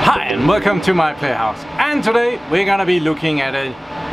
Hi and welcome to my playhouse. And today we're gonna be looking at a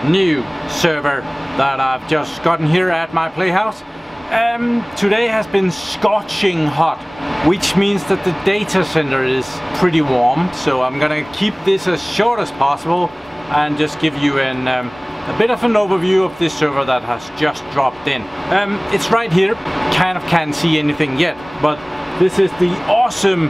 new server that I've just gotten here at my playhouse. Um, today has been scorching hot which means that the data center is pretty warm. So I'm gonna keep this as short as possible and just give you an, um, a bit of an overview of this server that has just dropped in. Um, it's right here, kind of can't see anything yet but this is the awesome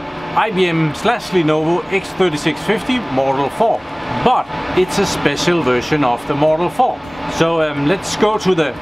IBM slash Lenovo X3650 Model 4 but it's a special version of the Model 4 so um, let's go to the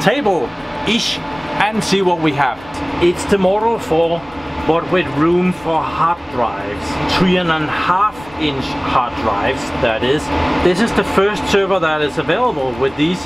table ish and see what we have. It's the Model 4 but with room for hard drives three and a half inch hard drives that is this is the first server that is available with these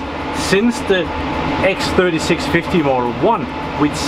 since the X3650 Model 1 which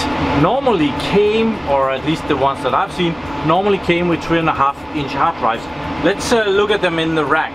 normally came, or at least the ones that I've seen, normally came with three and a half inch hard drives. Let's uh, look at them in the rack.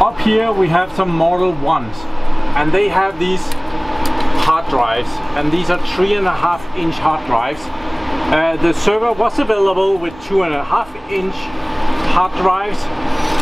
Up here we have some Model 1s and they have these hard drives and these are three and a half inch hard drives. Uh, the server was available with two and a half inch hard drives.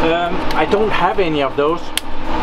Um, I don't have any of those,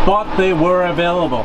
but they were available.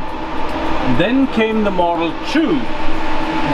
Then came the Model 2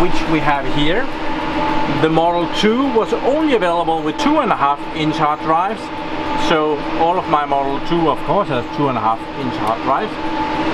which we have here. The Model 2 was only available with two and a half inch hard drives. So all of my Model 2 of course has two and a half inch hard drives.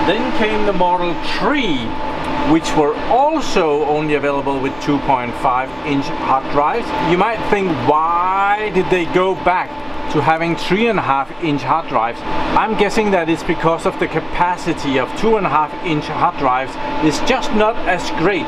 Then came the Model 3 which were also only available with 2.5 inch hard drives. You might think why did they go back to having three and a half inch hard drives. I'm guessing that it's because of the capacity of two and a half inch hard drives is just not as great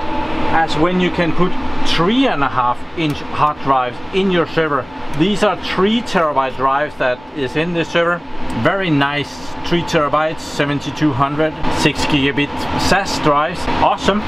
as when you can put three and a half inch hard drives in your server. These are three terabyte drives that is in this server. Very nice three terabytes, 7200, six gigabit SAS drives. Awesome.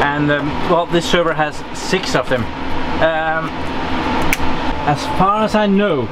And um, well, this server has six of them. Um, as far as I know,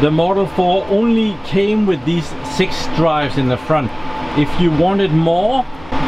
the Model 4 only came with these six drives in the front. If you wanted more,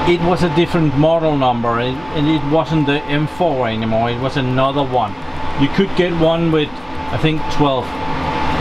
it was a different model number and it wasn't the M4 anymore, it was another one. You could get one with, I think 12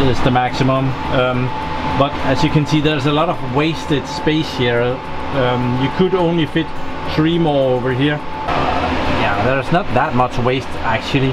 is the maximum. Um, but as you can see, there's a lot of wasted space here. Um, you could only fit three more over here. Yeah, there's not that much waste actually.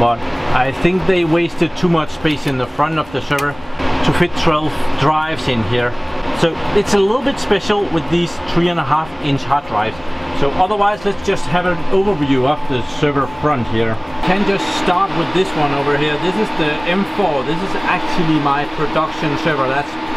But I think they wasted too much space in the front of the server to fit 12 drives in here. So it's a little bit special with these three and a half inch hard drives. So otherwise let's just have an overview of the server front here. Can just start with this one over here. This is the M4 this is actually my production server. That's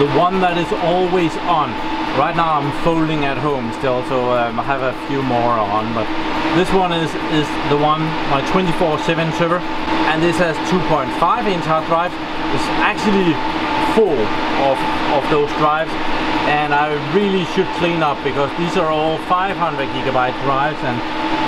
the one that is always on Right now I'm folding at home still, so um, I have a few more on, but this one is, is the one, my 24-7 server, and this has 2.5 inch hard drive. It's actually full of, of those drives, and I really should clean up because these are all 500 gigabyte drives, and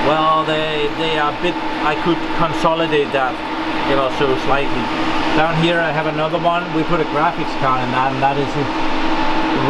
well, they, they are a bit, I could consolidate that you know, so slightly. Down here I have another one, we put a graphics card in that, and that is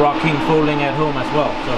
rocking folding at home as well. So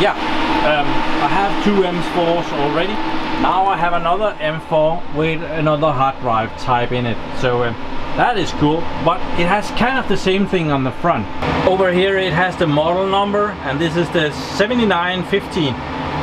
yeah um, I have two M4s already. Now I have another M4 with another hard drive type in it. So um, that is cool but it has kind of the same thing on the front. Over here it has the model number and this is the 7915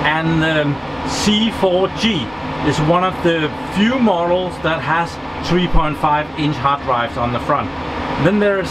and um, C4G is one of the few models that has 3.5 inch hard drives on the front. Then there's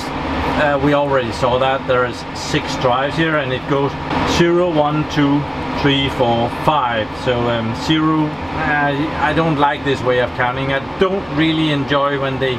uh, we already saw that there is six drives here and it goes 0 1 2 3 4 5 so um, 0 uh, I don't like this way of counting. I don't really enjoy when they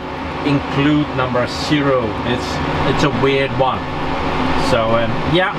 include number 0 it's it's a weird one. So um, yeah.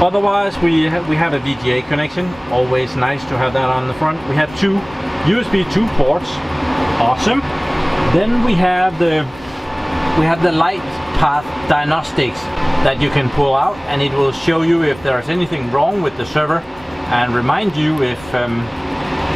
Otherwise we ha we have a VGA connection. Always nice to have that on the front. We have two USB 2 ports. Awesome. Then we have the we have the light path diagnostics that you can pull out and it will show you if there's anything wrong with the server and remind you if um,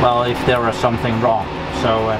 well if there is something wrong. So uh,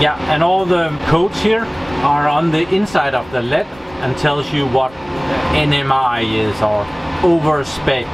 yeah and all the codes here are on the inside of the LED and tells you what NMI is or over spec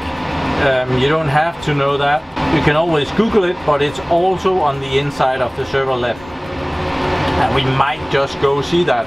Um, you don't have to know that. You can always Google it, but it's also on the inside of the server led. And we might just go see that.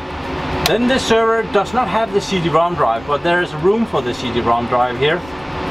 Then this server does not have the CD-ROM drive, but there is room for the CD-ROM drive here.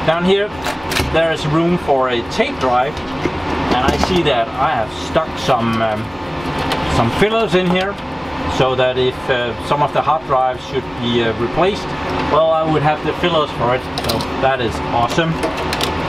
Down here, there is room for a tape drive, and I see that I have stuck some um, some fillers in here so that if uh, some of the hard drives should be uh, replaced, well, I would have the fillers for it. So that is awesome.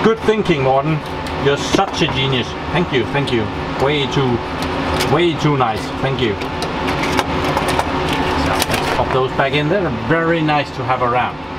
Good thinking, Morten. You're such a genius. Thank you, thank you. Way too, way too nice. Thank you. So let's pop those back in there. Very nice to have around.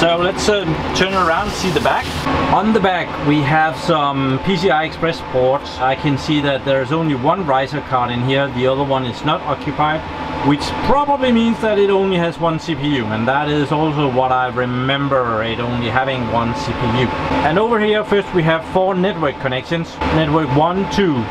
So let's uh, turn around, and see the back. On the back we have some PCI Express ports. I can see that there's only one riser card in here, the other one is not occupied, which probably means that it only has one CPU, and that is also what I remember, it only having one CPU. And over here first we have four network connections, network 1, 2,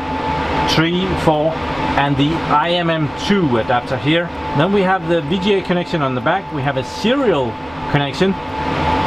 3, 4, and the IMM2 adapter here. Then we have the VGA connection on the back, we have a serial connection.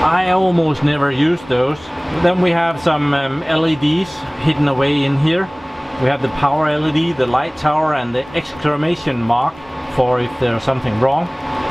I almost never use those. Then we have some um, LEDs hidden away in here. We have the power LED, the light tower and the exclamation mark for if there's something wrong.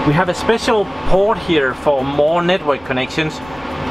We have a special port here for more network connections.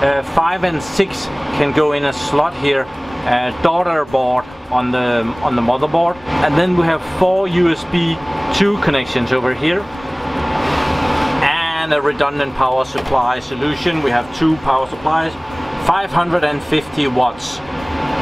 Uh, 5 and 6 can go in a slot here, uh, daughter board on the, on the motherboard. And then we have four USB 2 connections over here and a redundant power supply solution. We have two power supplies, 550 watts.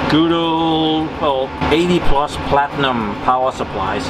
Good old, well, 80 plus platinum power supplies.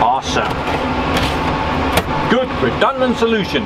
Awesome. Good redundant solution.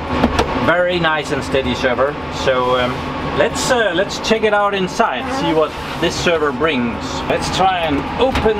Very nice and steady server. So um, let's uh, let's check it out inside. See what this server brings. Let's try and open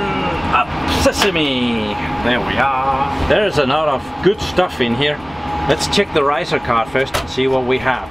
up Sesame. There we are. There's a lot of good stuff in here. Let's check the riser card first and see what we have.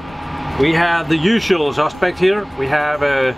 We have the usual suspect here. We have a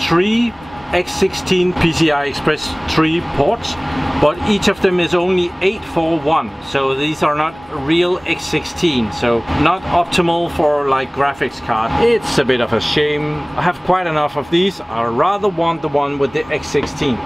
three X16 PCI Express 3 ports, but each of them is only 841, so these are not real X16, so not optimal for like graphics card. It's a bit of a shame. I have quite enough of these. I rather want the one with the X16.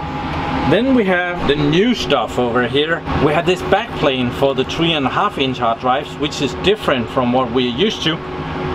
Then we have the new stuff over here. We have this backplane for the three and a half inch hard drives, which is different from what we're used to.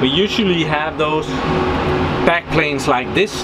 We usually have those backplanes like this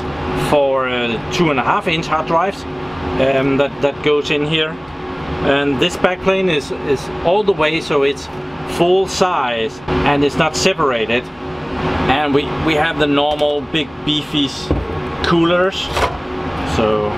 for uh, two and a half inch hard drives um, that, that goes in here. And this backplane is, is all the way so it's full size and it's not separated. And we, we have the normal big beefy coolers. So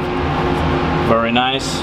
very nice.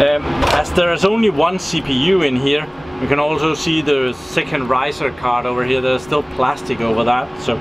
Um, as there is only one CPU in here, you can also see the second riser card over here. There's still plastic over that. So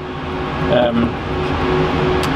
um,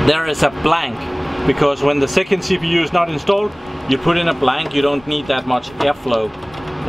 there is a blank because when the second CPU is not installed, you put in a blank, you don't need that much airflow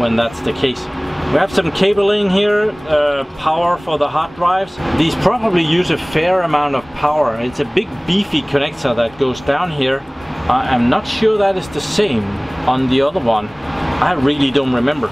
when that's the case. We have some cabling here, uh, power for the hard drives. These probably use a fair amount of power. It's a big beefy connector that goes down here I am not sure that is the same on the other one. I really don't remember.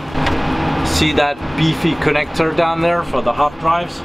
See that beefy connector down there for the hard drives?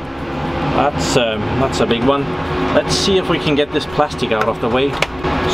That's, um, that's a big one. Let's see if we can get this plastic out of the way.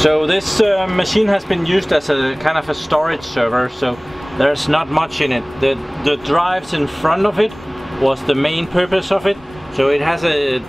So this uh, machine has been used as a kind of a storage server, so there's not much in it. The, the drives in front of it was the main purpose of it. So it has a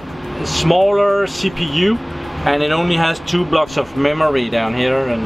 smaller CPU and it only has two blocks of memory down here and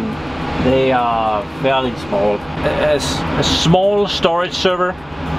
they are fairly small. As a small storage server,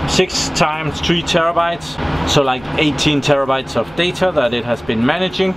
six times three terabytes, so like 18 terabytes of data that it has been managing.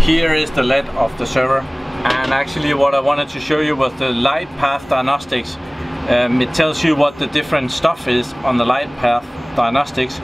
Here is the LED of the server and actually what I wanted to show you was the light path diagnostics. Um, it tells you what the different stuff is on the light path diagnostics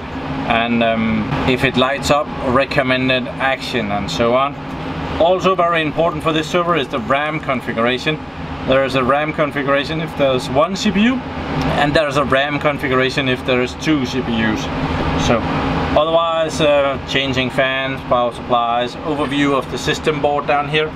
and um, if it lights up, recommended action and so on. Also very important for this server is the RAM configuration. There is a RAM configuration if there's one CPU and there's a RAM configuration if there's two CPUs. So otherwise uh, changing fans, power supplies, overview of the system board down here,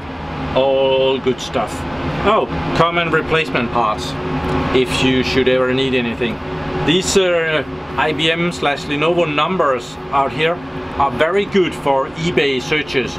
all good stuff. Oh, common replacement parts if you should ever need anything. These uh, IBM slash Lenovo numbers out here are very good for eBay searches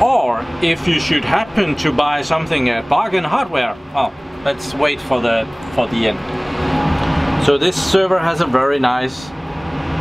or if you should happen to buy something at Bargain Hardware. Oh, let's wait for the for the end. So this server has a very nice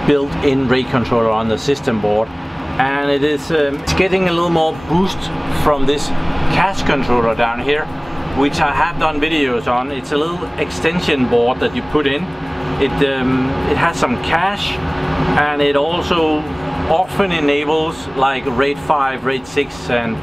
built-in RAID controller on the system board and it is um, it's getting a little more boost from this cache controller down here which I have done videos on. It's a little extension board that you put in. It, um, it has some cache and it also often enables like RAID 5, RAID 6 and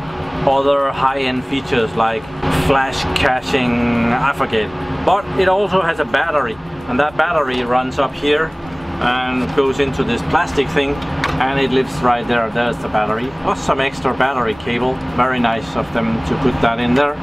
other high-end features like flash caching, I forget. But it also has a battery and that battery runs up here and goes into this plastic thing and it lives right there. There's the battery. Plus some extra battery cable. Very nice of them to put that in there.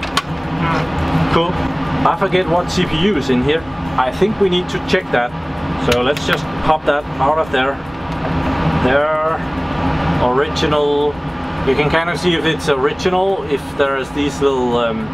Cool. I forget what CPU is in here. I think we need to check that. So let's just pop that out of there. There. Original. You can kind of see if it's original if there's these little um,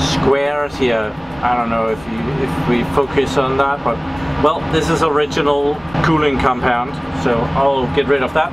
squares here. I don't know if you if we focus on that but well this is original cooling compound so I'll get rid of that.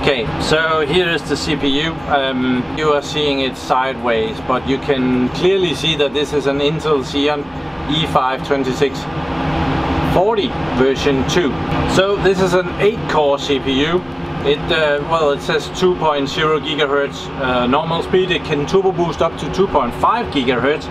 Okay so here is the CPU um, you are seeing it sideways but you can clearly see that this is an Intel Xeon E5 2640 version 2 so this is an 8 core CPU it uh, well it says 2.0 gigahertz uh, normal speed. It can turbo boost up to 2.5 gigahertz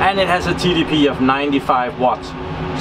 and it has a TDP of 95 watts.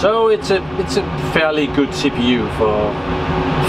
So it's a it's a fairly good CPU for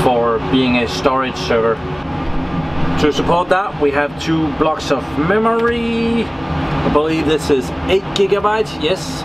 for being a storage server. To support that we have two blocks of memory. I believe this is 8 gigabytes. Yes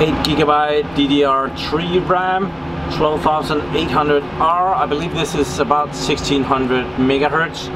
8 gigabyte DDR3 RAM 12800R. I believe this is about 1600 megahertz.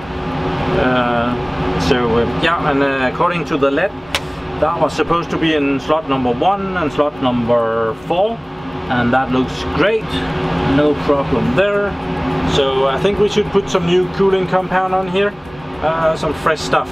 Uh, so uh, yeah, and uh, according to the LED, that was supposed to be in slot number one and slot number four, and that looks great. No problem there. So I think we should put some new cooling compound on here, uh, some fresh stuff.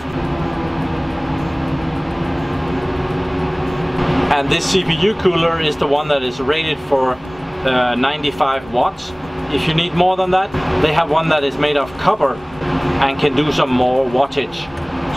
And this CPU cooler is the one that is rated for uh, 95 watts. If you need more than that, they have one that is made of copper and can do some more wattage.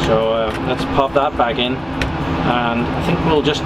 So uh, let's pop that back in and I think we'll just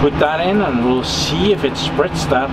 put that in and we'll see if it spreads that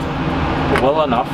well enough.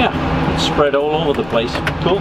Yeah, it's spread all over the place. Cool.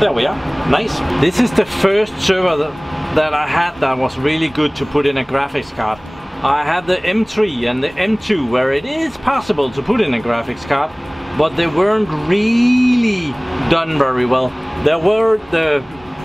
There we are. Nice. This is the first server that, that I had that was really good to put in a graphics card. I had the M3 and the M2 where it is possible to put in a graphics card but they weren't really done very well. There were the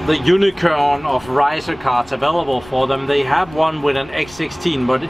the unicorn of riser cards available for them. They have one with an X16 but it,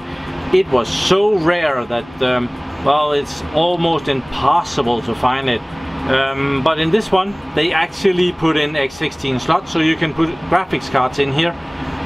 it was so rare that um, well it's almost impossible to find it. Um, but in this one they actually put in X16 slots so you can put graphics cards in here.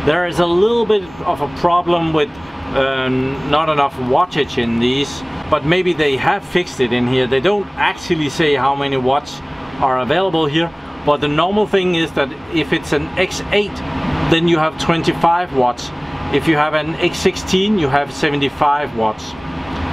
There is a little bit of a problem with uh, not enough wattage in these but maybe they have fixed it in here. They don't actually say how many watts are available here but the normal thing is that if it's an X8 then you have 25 watts. If you have an X16 you have 75 watts.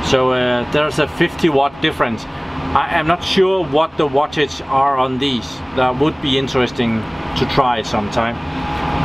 So uh, there's a 50 watt difference. I am not sure what the wattage are on these. That would be interesting to try sometime.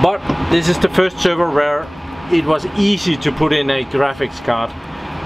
But this is the first server where it was easy to put in a graphics card.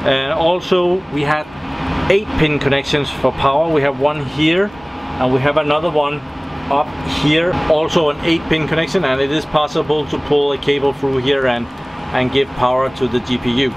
And also we had eight pin connections for power. We have one here and we have another one up here also an eight pin connection and it is possible to pull a cable through here and and give power to the GPU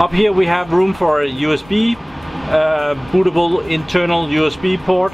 up here we have room for a USB uh, bootable internal USB port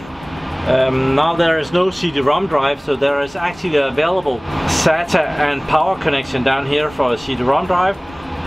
um, now there is no CD-ROM drive, so there is actually available SATA and power connection down here for a CD-ROM drive,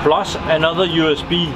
plus another USB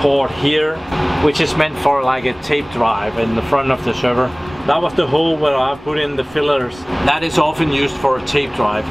port here, which is meant for like a tape drive in the front of the server. That was the hole where I put in the fillers. That is often used for a tape drive.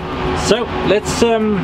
So let's um,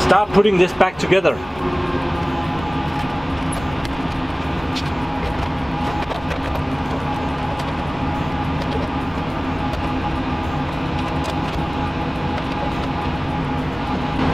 start putting this back together.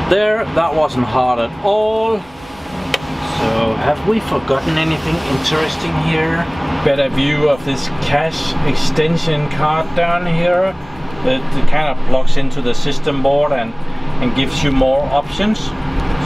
There that wasn't hard at all. So have we forgotten anything interesting here? Better view of this cache extension card down here. It kind of plugs into the system board and and gives you more options.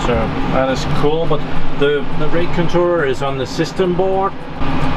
So that is cool but the, the RAID controller is on the system board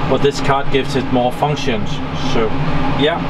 but this card gives it more functions. So yeah.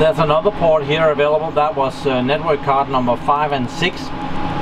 There's another port here available. That was uh, network card number 5 and 6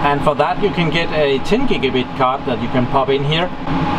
and for that you can get a 10 gigabit card that you can pop in here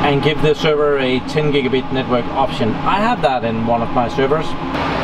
and give the server a 10 gigabit network option. I have that in one of my servers.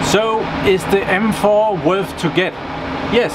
So is the M4 worth to get? Yes,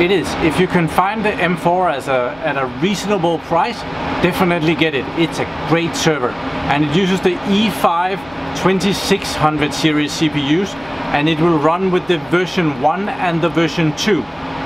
it is. If you can find the M4 as a, at a reasonable price, definitely get it. It's a great server and it uses the E5 2600 series CPUs and it will run with the version 1 and the version 2.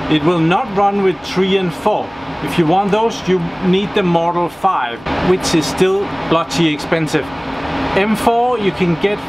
It will not run with 3 and 4. If you want those, you need the Model 5, which is still bloody expensive. M4 you can get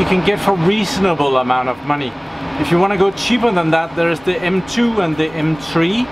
you can get for a reasonable amount of money. If you want to go cheaper than that, there is the M2 and the M3.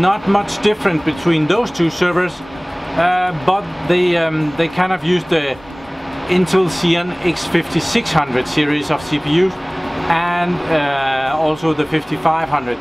Not much different between those two servers, uh, but they um, they kind of use the Intel Xeon X5600 series of CPUs and uh, also the 5500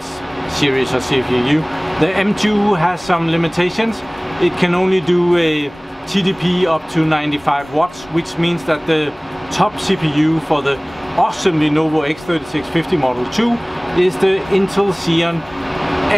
series of CPU. The M2 has some limitations. It can only do a TDP up to 95 watts, which means that the top CPU for the awesome Lenovo X3650 Model 2 is the Intel Xeon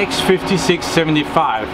X5675,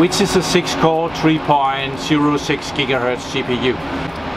which is a 6-core 3.06 GHz CPU.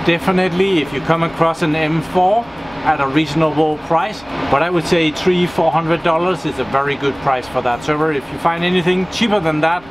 Definitely, if you come across an M4 at a reasonable price but I would say three four hundred dollars is a very good price for that server. If you find anything cheaper than that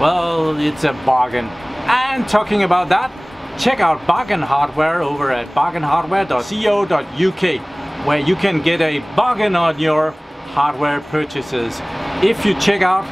well it's a bargain. And talking about that check out bargain hardware over at bargainhardware.co.uk where you can get a bargain on your hardware purchases. If you check out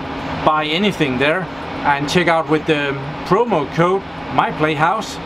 buy anything there and check out with the promo code myplayhouse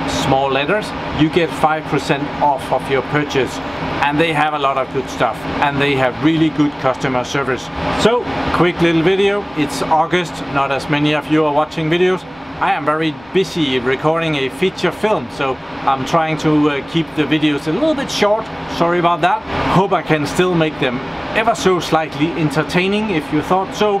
small letters, you get 5% off of your purchase. And they have a lot of good stuff and they have really good customer service. So, quick little video. It's August, not as many of you are watching videos. I am very busy recording a feature film, so I'm trying to uh, keep the videos a little bit short. Sorry about that. Hope I can still make them ever so slightly entertaining. If you thought so,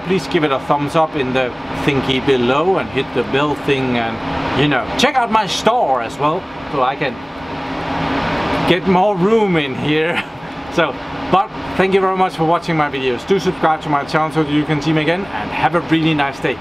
please give it a thumbs up in the thingy below and hit the bell thing and, you know, check out my store as well, so I can get more room in here. so, but thank you very much for watching my videos. Do subscribe to my channel so you can see me again and have a really nice day.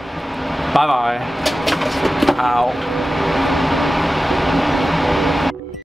Bye bye. Ow.